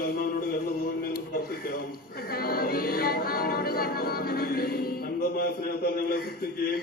കർണവനോട് കരുണ തോന്നണമെന്ന് പ്രാർത്ഥിക്കാം. അനന്തമായ സ്നേഹത്താൽ ഞങ്ങളെ സൃഷ്ടിക്കുകയും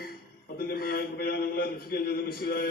അതിന്റെ കൃപയാ ഞങ്ങളെ രക്ഷിക്കുകയും ചെയ്ത മിശിയായ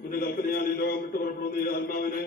നിന്റെ കൽപ്പനയാൽ ഈ ലോകം വിട്ടു പുറപ്പെടുന്ന ഈ ആത്മാവിനെ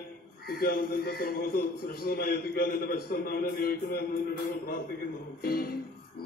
നിത്യാനന്ദന്റെ സമൂഹത്ത് സുരക്ഷിതമായി എത്തിക്കാൻ നിന്റെ പരിശുദ്ധനാവിനെ നിയോഗിക്കുന്നു എന്നതിന്റെ ഞങ്ങൾ പ്രാർത്ഥിക്കുന്നു.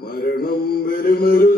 മരണം വരുമൊരു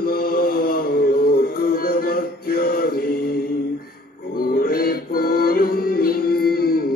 കൂടെ പോലും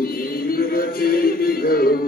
ജീവിത ചെയ്തികളും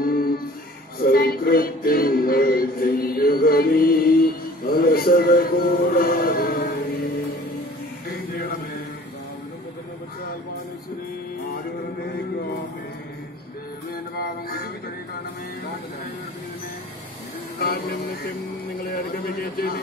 കാര്യം നിത്യം നിങ്ങളെ അനുഗമിക്കുകയും ചെയ്തു.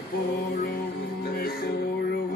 ഇപ്പോഴും എപ്പോഴും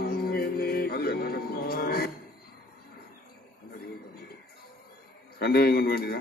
രണ്ടു കൈ കൊണ്ട് വേണ്ടില്ല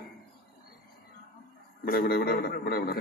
ഇവിടെ ഇവിടെ ഇവിടെ ഇവിടെ ഇവിടെ ഇവിടെ.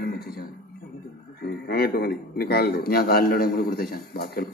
അങ്ങോട്ട് മതി. ഇനി കാലിലൂടെ ഞാൻ കാലിലൂടെയും കൂടി കൊടുത്തേച്ചാൽ ബാക്കിയുള്ള